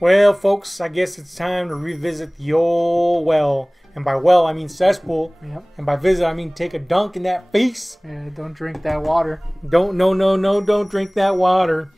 Well, folks, I guess it's time to revisit the old well. And by well, I mean cesspool. Yep. And by visit, I mean take a dunk in that face. Yeah, don't drink that water. Don't, no, no, no, don't drink that water.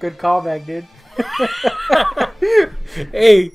Good callback, dude. hey,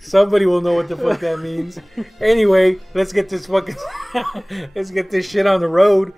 somebody will know what the fuck that means. Anyway, let's get this fucking, let's get this shit on the road.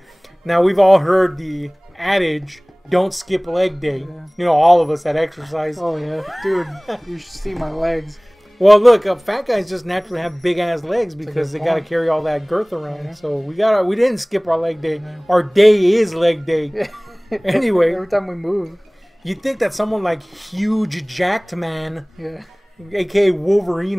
Now we've all heard the adage, "Don't skip leg day." Yeah. You know, all of us that exercise. Oh yeah, dude, you should see my legs. Well, look, uh, fat guys just naturally have big ass legs because they got to carry all that girth around. Yeah. So we got we didn't skip our leg day. Our day is leg day. Anyway. every time we move, You'd think that someone like huge jacked man, yeah, aka Wolverine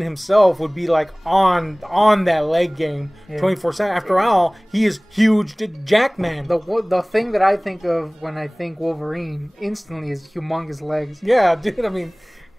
himself, would be like on on that leg game twenty four seven. After all, he is huge jack man. the the thing that I think of when I think Wolverine instantly is humongous legs. yeah, dude. I mean,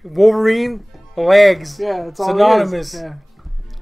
Wolverine legs. Yeah, it's all Synonymous. It. Yeah.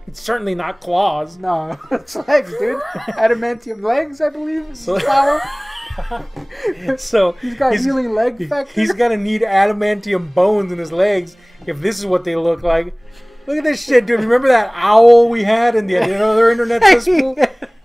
It's certainly not claws. No, it's legs, dude. Adamantium legs, I believe. is So- power. So He's got healing leg factor. He's gonna need adamantium bones in his legs if this is what they look like. Look at this shit, dude. Remember that owl we had in the other internet cesspool?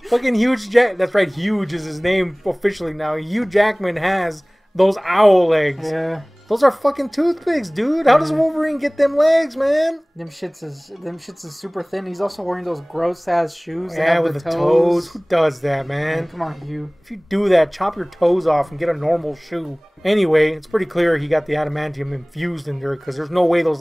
Fucking huge Jack. That's right, huge is his name officially now. Hugh Jackman has those owl legs. yeah, Those are fucking toothpicks, dude. How does Wolverine get them legs, man? them shits is them shits is super thin. He's also wearing those gross ass shoes. Yeah, with the toes. Who does that, Man, man? come on, Hugh. If you do that, chop your toes off and get a normal shoe. Anyway, it's pretty clear he got the adamantium infused in there because there's no way those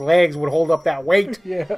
legs would hold up that weight. Yeah.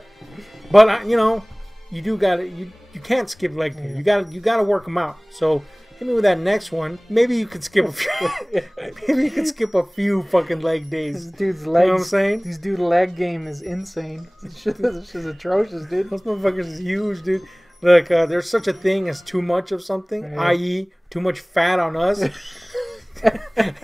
But uh, you know, you do got to you you can't skip leg day. You got to you got to work them out. So hit me with that next one. Maybe you could skip a few. maybe you could skip a few fucking leg This days. dude's You know what I'm saying? This dude's leg game is insane. This shit this shit is atrocious, dude. Those motherfuckers is huge, dude. Look, uh, there's such a thing as too much of something, Yeah. i.e., too much fat on us.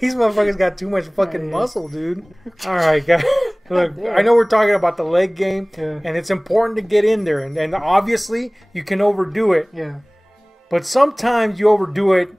These motherfuckers got too much fucking Yeah. muscle, dude. All right, guys. Look, damn. I know we're talking about the leg game, Yeah. and it's important to get in there, and, and obviously you can overdo it. Yeah. But sometimes you overdo it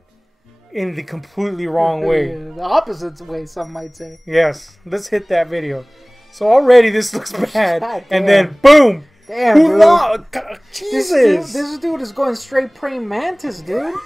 in the completely wrong way. The opposite way, some might say. Yes, let's hit that video. So already this looks bad, God and then boom! Damn, Who dude. lo- This dude, Jesus! this dude is going straight praying mantis, dude.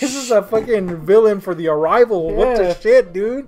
This is a fucking villain for the arrival. What the shit, dude?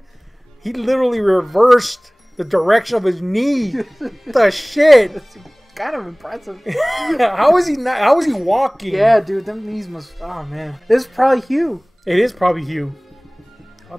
He literally reversed the direction of his knee. the shit? Kind of impressive. How is he not? How is he walking? yeah, dude, them knees must. Oh man, this is probably Hugh. it is probably Hugh.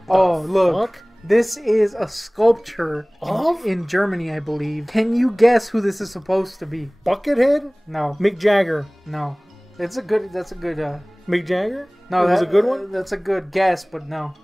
Oh look, fuck? this is a sculpture Of? in Germany, I believe. Can you guess who this is supposed to be? Buckethead? No, Mick Jagger. no. It's a good. That's a good. uh Mick Jagger? No, That was a good one? That's a good guess, but no.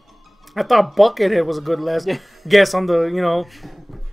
I thought Buckethead was a good last guess on the, you know,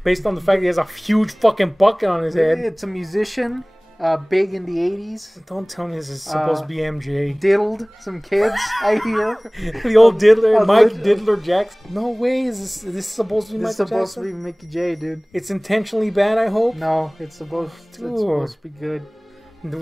based on the fact he has a huge fucking bucket on his head. It's a musician, uh, big in the '80s. Don't tell me this is supposed Uh, to be MJ. Diddled some kids, I hear. the old Diddler, uh, Mike Diddler Jackson. No way is this, is this supposed to be This is Michael supposed Jackson? to be Mickey J, dude. It's intentionally bad, I hope. No, it's supposed. It's supposed to be good.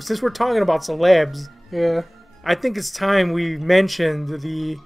Since we're talking about celebs, Yeah, I think it's time we mentioned the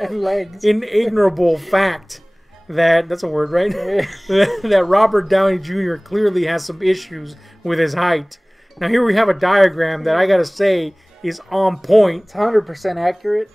and legs. inignorable fact that that's a word, right? that Robert Downey Jr. clearly has some issues with his height. Now here we have a diagram that I gotta say is on point. It's hundred percent accurate.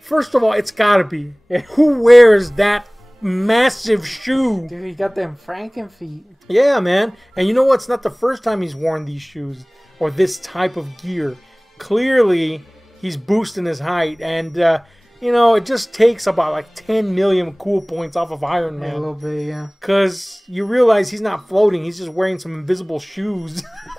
First of all, it's gotta be. Who wears that massive shoe? Dude, he got them Franken feet. Yeah, man. And you know what? It's not the first time he's worn these shoes or this type of gear. Clearly, he's boosting his height, and uh, you know it just takes about like 10 million cool points off of Iron Yeah, a little bit, yeah. Because you realize he's not floating; he's just wearing some invisible shoes.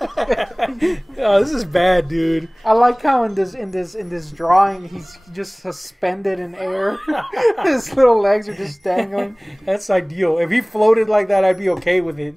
oh, this is bad, dude. I like how in this in this in this drawing he's just suspended in air. His little legs are just dangling. That's ideal. If he floated like that, I'd be okay with it.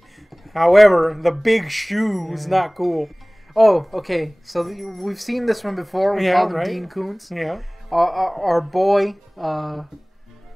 However, the big shoe is not cool. Oh, okay. So we've seen this one before. We Yeah, called him right. Dean Koontz. Yeah. Our, our, our boy, uh,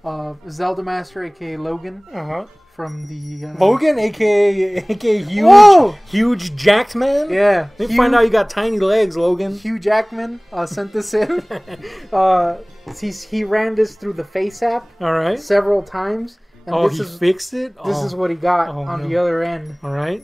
uh, Zelda Master, aka Logan, Uh huh. from the uh, Logan, aka aka huge, Whoa! huge jacked man. Yeah, They Hugh, find out you got tiny legs, Logan. Hugh Jackman uh, sent this in. uh, he's, he ran this through the Face app All right. several times, And oh, this he is fixed it. this oh. is what he got Oh, on no. the other end. All right.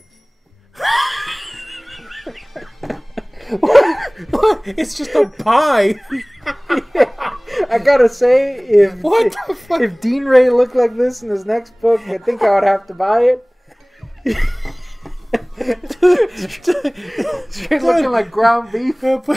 It's just a pie. I gotta say, if What if, the fuck? if Dean Ray looked like this in his next book, I think I would have to buy it. Straight looking like ground beef. if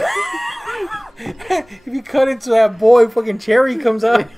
you cut into that boy, fucking cherry comes out.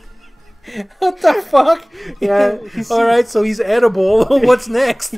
what the fuck? Yeah, All right, so he's edible. What's next?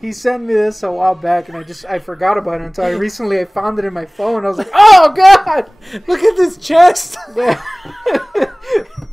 He sent me this a while back, and I just I forgot about it until I recently I found it in my phone. I was like, oh god, Look at this chest. yeah,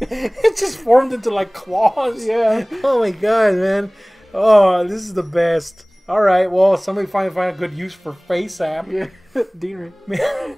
it just formed into like claws. yeah. Oh my god, man. Oh, this is the best. All right, well, somebody finally find a good use for face app. yeah. Dean Ray,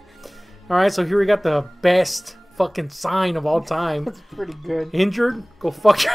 All right, so here we got the best fucking sign of all time. that's pretty good. Injured? Go fuck your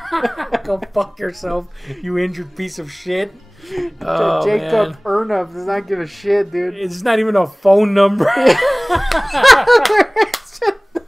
Go fuck yourself, you injured piece of shit. Oh, Jacob man. Ernup does not give a shit, dude. It's not even a phone number.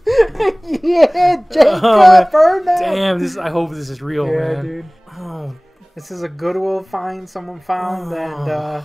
yeah, Jacob Oh. Ernup. Damn, this I hope this is real, Yeah, man. dude. Oh, This is a Goodwill find someone found, Oh. and uh,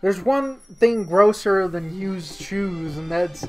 there's one thing grosser than used shoes, and that's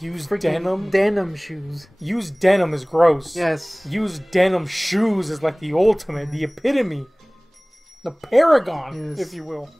freaking denim. denim shoes. used denim is gross. Yes. Used denim shoes is like the ultimate, the epitome, the paragon, Yes. if you will.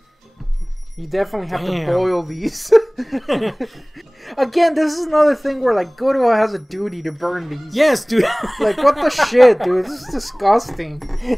You definitely have Damn. to boil these. Again, this is another thing where like Goodwill has a duty to burn these. Yes, dude. Like what the shit, dude? This is disgusting.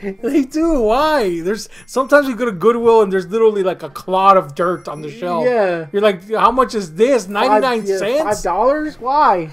they do. Why? There's sometimes you go to Goodwill and there's literally like a clod of dirt on the shelf. Yeah. You're like, how much is this? Ninety nine yeah, cents. Five dollars? Why?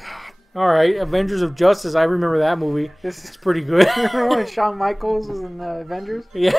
All right, Avengers of Justice. I remember that movie. This is pretty good. remember when Shawn Michaels was in the Avengers? yeah,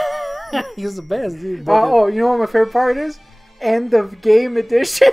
he was the best, dude. Uh, oh, you know what my favorite part is? End of game edition.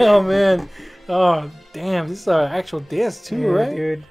oh man. Oh damn, this is an actual disc too, Yeah, right? dude?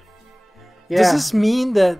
Yeah. Does this mean that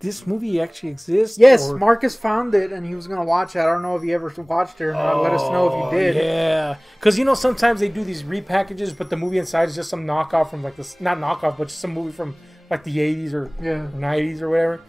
this movie actually exists? Yes, or- Marcus found it and he was gonna watch it. I don't know if he ever watched it or not. Let us know if you oh, did. Oh, Yeah, because you know sometimes they do these repackages, but the movie inside is just some knockoff from like this, not knockoff, but just some movie from like the '80s or Yeah. '90s or whatever.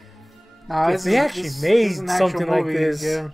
Nah, this they actually this- made this is an actual something like this, Yeah.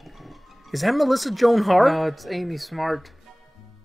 Is that Melissa Joan Hart? No, it's Amy Smart.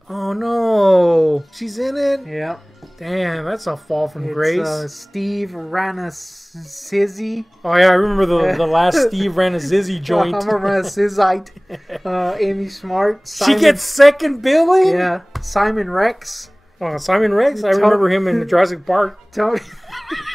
Oh no, she's in it. Yeah. Damn, that's a fall from It's grace. uh, Steve Rannazzisi. oh yeah, I remember the the last Steve Rannazzisi joint. I'm a Ranasizite. Uh, Amy Smart. she gets second billing. Yeah. Simon Rex. Oh, Simon Rex. I Tony- remember him in Jurassic Park. Tony.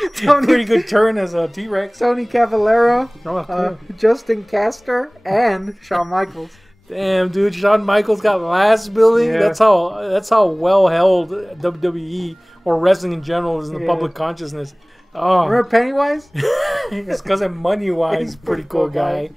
Pretty Tony. good turn as a T Rex. Tony Cavalero. Oh, cool. Uh, Justin Castor and Shawn Michaels. Damn, dude, Shawn Michaels got last billing. Yeah. That's how that's how well held WWE or wrestling in general is in the Yeah. public consciousness. Oh, Remember Pennywise? Dude, it's because of money wise, He's pretty pretty cool cool guy. guy.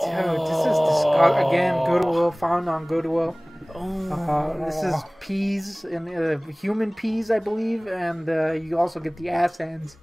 this is. Again, Goodwill found on Goodwill. Oh, Uh, this is peas and uh, human peas, I believe, and uh, you also get the ass ends.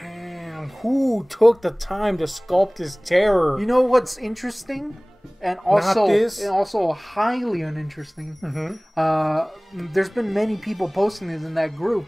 damn. Who took the time to sculpt his terror? You know what's interesting, and also and also highly uninteresting. Mhm. Uh, there's been many people posting this in that group.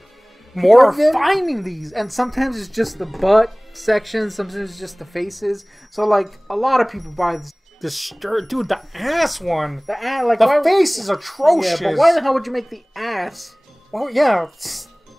More People are finding these, and sometimes it's just the butt section, sometimes it's just the faces. So like a lot of people buy this. The stir, dude, the ass one. The ass, like The why, face is atrocious. Yeah, but why the hell would you make the ass? Well, yeah,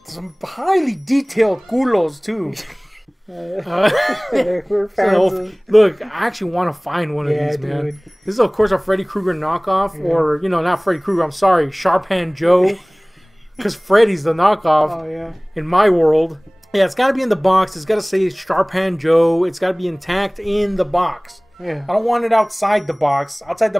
some highly detailed culos too. Uh, We're so, look, I actually want to find one of Yeah, these, man. dude. This is, of course, a Freddy Krueger knockoff, or you know, not Freddy Krueger. I'm sorry, Sharp Hand Joe, because Freddy's the knockoff Oh yeah. in my world. Yeah, it's got to be in the box. It's got to say Sharp Hand Joe. It's got to be intact in the box. Yeah. I don't want it outside the box. Outside the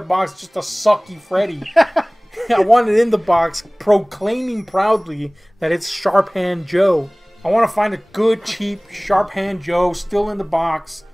box, just a sucky Freddy. I want it in the box, proclaiming proudly that it's Sharp Hand Joe. I want to find a good, cheap Sharp Hand Joe still in the box.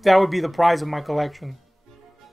That would be the prize of my collection.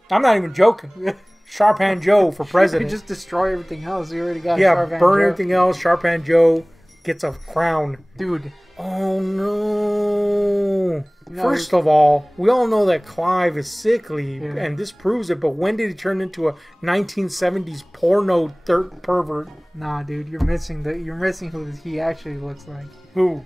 I'm not even joking. Sharp Hand Joe for You president. just destroy everything else. You already got yeah, Sharp Hand burn Joe. everything else. Sharp Hand Joe gets a crown. dude. Oh no! No, First of all, we all know that Clive is sickly, Yeah. and this proves it. But when did he turn into a 1970s porno dirt pervert? Nah, dude, you're missing the. You're missing who he actually looks like. Who?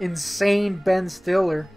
Insane Ben Stiller.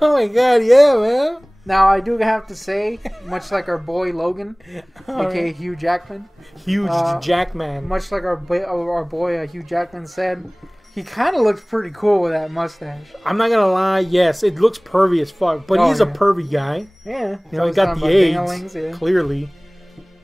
oh my god, yeah, man. Now I do have to say, much like our boy Logan, aka right. Hugh Jackman, Huge Uh, Jackman. much like our boy, our boy uh, Hugh Jackman said, he kind of looks pretty cool with that mustache. I'm not gonna lie. Yes, it looks pervy as fuck, but Oh, he's a pervy guy. Yeah, You know, he got the AIDS. Yeah. Clearly.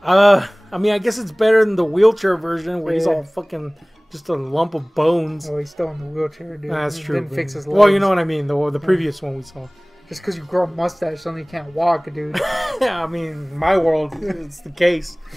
uh, I mean, I guess it's better than the wheelchair version where he's all fucking just a lump of bones. Oh, he's still in the wheelchair, dude. That's He true. Didn't fix his legs. well, you know what I mean. The the previous one we saw. just because you grow a mustache, suddenly you can't walk, dude. Yeah, I mean, my world, it's the case.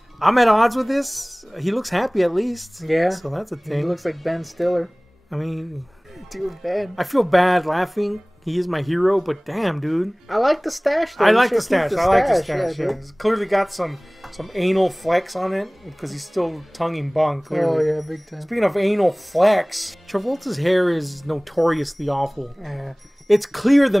I'm at odds with this. He looks happy at least. Yeah. So that's a thing. he looks like Ben Stiller. I mean, Dude, Ben. I feel bad laughing. He is my hero, but damn, dude. I like the stash. Though. I like the should keep stash. I like the stash, stash. yeah, Yeah, dude. It's clearly got some some anal flex on it because he's still tonguing bung. Oh Clearly. yeah, big time. Speaking of anal flex, Travolta's hair is notoriously awful. Yeah, It's clear the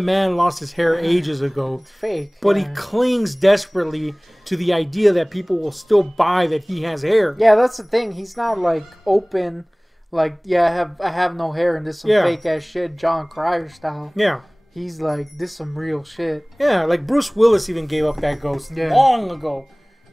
man lost his hair ages ago, it's fake. but yeah. he clings desperately to the idea that people will still buy that he has hair. Yeah, that's the thing. He's not like open. Like, yeah, I have I have no hair and this some Yeah. fake ass shit, Jon Cryer style. Yeah. He's like, this some real shit. Yeah, like Bruce Willis even gave up that ghost Yeah. long ago.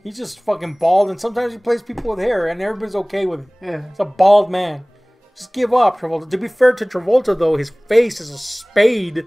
He's just fucking bald, and sometimes he plays people with hair, and everybody's okay with it. Yeah, It's a bald man. Just give up, Travolta. To be fair to Travolta, though, his face is a spade.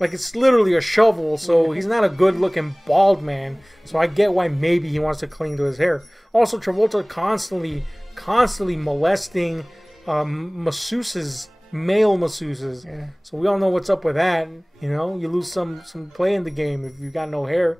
Like, it's literally a shovel, so he's not a good looking bald man. So I get why maybe he wants to cling to his hair. Also, Travolta constantly, constantly molesting um, masseuses, male masseuses. yeah. So we all know what's up with that. You know, you lose some some play in the game if you got no hair,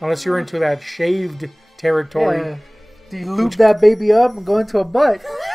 unless you're into that shaved territory. yeah. Do you loop that baby up and go into a butt?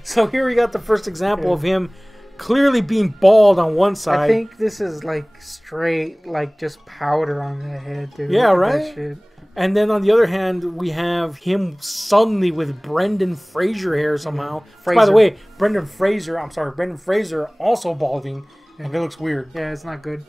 So here we got the first example of him clearly being bald on one side. I think this is like straight, like just powder on the head, dude. Yeah, right? shit. and then on the other hand, we have him suddenly with Brendan Fraser hair somehow. By the way, Brendan Fraser, I'm sorry, Brendan Fraser also balding, and it looks weird. Yeah, it's not good.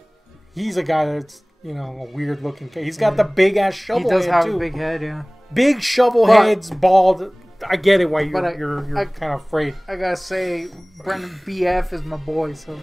He's a guy that's you know a weird looking. He's got the big ass shovel. He does head have too. a big head, yeah. big shovel But- heads, bald. I get it why you're I- you're, you're I- kind of afraid. I gotta say, Brendan BF is my boy, so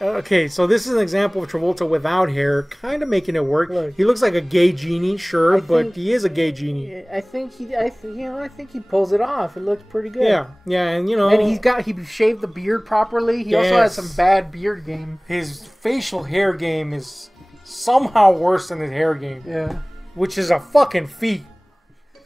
Okay, so this is an example of Travolta without hair, kind of making it work. Look. He looks like a gay genie, sure, I but think- he is a gay genie. I think he, I th- you know, I think he pulls it off. It looks pretty good. Yeah, yeah, and you know, And he's got he shaved the beard properly. He also has some bad beard game. his facial hair game is somehow worse than his hair game, Yeah. which is a fucking feat.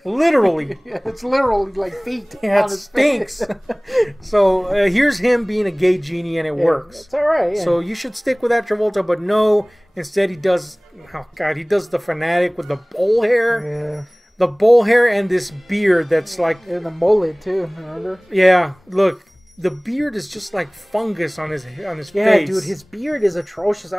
Literally. Yeah, it's literally like feet. Yeah, it stinks. so uh, here's him being a gay genie, and it Yeah, works. It's all right. Yeah. So you should stick with that Travolta, but no. Instead, he does. Oh God, he does the fanatic with the bowl hair, yeah, the bowl hair, and this beard that's like, and the mullet too. Remember? yeah. Look, the beard is just like fungus on his on his Yeah, face. dude, his beard is atrocious. I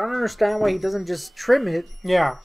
don't understand why he doesn't just trim it. yeah.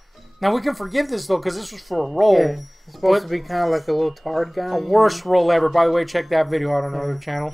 Now we can forgive this though, because this was for a role. Yeah, it's supposed But- to be kind of like a little tard guy. a worst role ever. By the way, check that video out on another channel.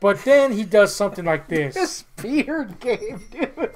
But then he does something like this. This beard game, dude.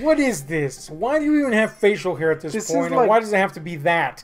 What is this? Why do you even have facial hair at this, This is point? and why does it have to be that?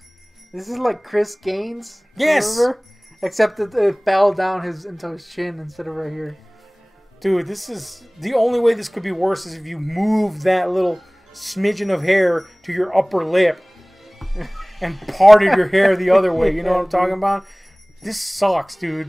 This is like Chris Gaines. Yes! Remember? Except that it fell down his into his chin instead of right here. Dude, this is the only way this could be worse is if you move that little smidgen of hair to your upper lip and parted your hair the other way. You know what I'm talking about? This sucks, dude.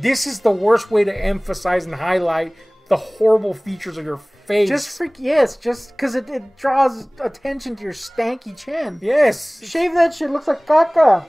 This is the worst way to emphasize and highlight the horrible features of your face. Just freak yes, just because it, it draws attention to your stanky chin. yes. Shave that shit. Looks like caca.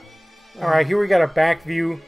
All right, here we got a back view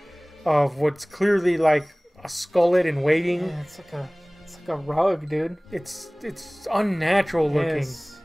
of what's clearly like a skullet in waiting. Yeah, it's like a it's like a rug, dude. It's it's unnatural looking. Yes.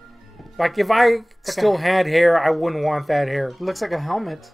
Like if I still had hair, I wouldn't want that hair. It looks like a helmet.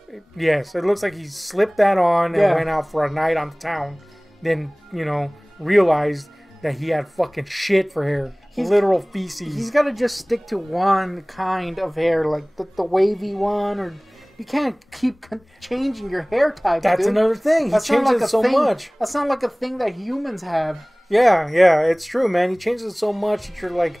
Yes, it looks like he slipped that on and went out for a night on the town. Then you know realized that he had fucking shit for hair, He's- literal feces. He's got to just stick to one kind of hair, like the, the wavy one, or you can't keep changing your hair type. That's dude. another thing. He That's not changes like it a so thing. much. That's not like a thing that humans have. Yeah, yeah, it's true, man. He changes it so much that you're like,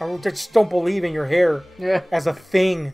I just don't believe in your hair. Yeah. as a thing.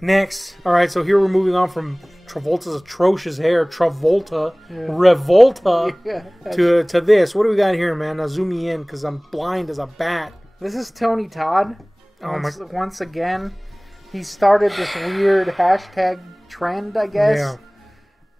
Next. All right, so here we're moving on from Travolta's atrocious hair, Travolta, Yeah. Revolta, Yeah. to to this. What do we got here, man? Now zoom me in because I'm blind as a bat. This is Tony Todd. Oh my- Once, once again, he started this weird hashtag trend, I guess, Yeah.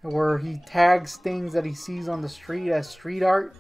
where he tags things that he sees on the street as street art.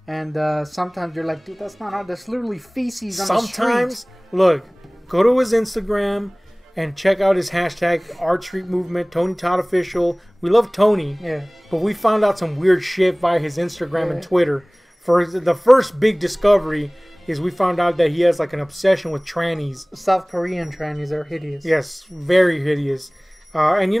And uh, sometimes you're like, dude, that's not art. That's literally feces on the Sometimes, street. look, go to his Instagram and check out his hashtag Art Street Movement, Tony Todd Official. We love Tony, Yeah. but we found out some weird shit via his Instagram Yeah. and Twitter. For the first big discovery is we found out that he has like an obsession with trannies. South Korean trannies are hideous. Yes, very hideous. Uh, and you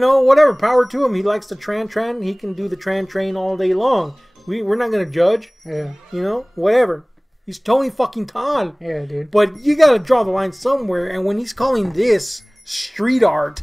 know, whatever, power to him. He likes the tran tran. He can do the tran train all day long. We we're not gonna judge. Yeah. You know, whatever. He's Tony fucking Todd. Yeah, dude. But you gotta draw the line somewhere. And when he's calling this street art,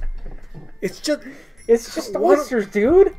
it's just It's just oysters, dude.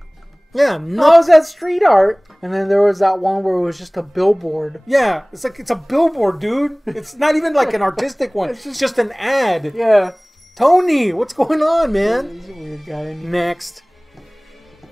yeah, no, How's that street art? And then there was that one where it was just a billboard. yeah. It's like it's a billboard, dude. It's not even like an artistic one. It's just an ad. Yeah. Tony, what's going on, man? He's a weird guy. Next,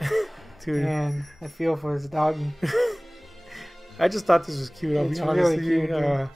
dude. Man, I feel for his doggy. I just thought this was cute. I'll It's be honest really with you. cute. Uh,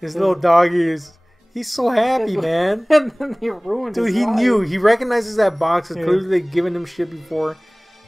his little doggy is. He's so happy, man. and then they ruined Dude, he life. knew. He recognizes that box. It's Yeah. clearly they've given him shit before.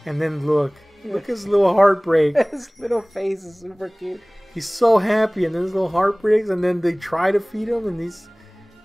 And then look. Look at his little heartbreak. His little face is super cute. He's so happy. And then his little heart breaks. And then they try to feed him. And he's.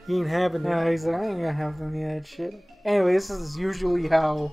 He ain't having it. Yeah, he's like, I ain't gonna have any of that shit. Anyway, this is usually how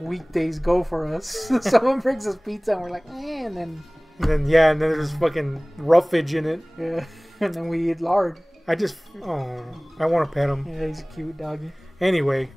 weekdays go for us. Someone brings us pizza and we're like, eh, and then And then, yeah. And then there's fucking roughage in it. yeah, and then we eat lard. I just. Oh. I want to pet him. Yeah, he's a cute doggy. Anyway.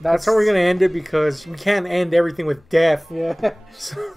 That's how we're going to end it because we can't end everything with death. Yeah, So,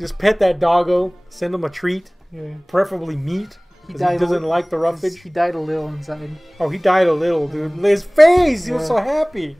just pet that doggo. Send him a treat. yeah. Preferably meat. He He, doesn't like the roughage. He died a little inside. Oh, he died a little, dude. His face, he was so happy.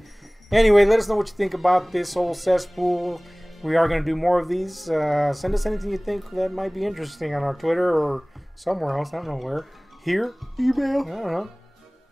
Anyway, let us know what you think about this whole cesspool. We are going to do more of these. Uh, send us anything you think that might be interesting on our Twitter or somewhere else. I don't know where. Here? Email, I don't know.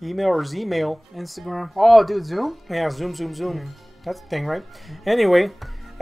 Email or Zmail. Instagram. Oh, dude, Zoom. Yeah, zoom, zoom, zoom. That's the thing, right? Anyway.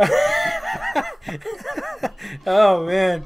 oh, man.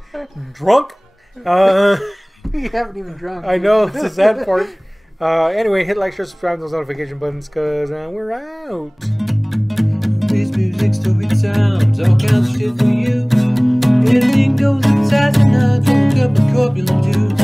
Drunk? Uh, you haven't even drunk. I know, it's the sad part. Uh, anyway, hit like, share, subscribe, those notification buttons, cause uh, we're out. All kinds of shit for you. Anything goes I up corpulent juice.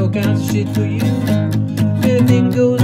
All kinds of shit for you. Anything goes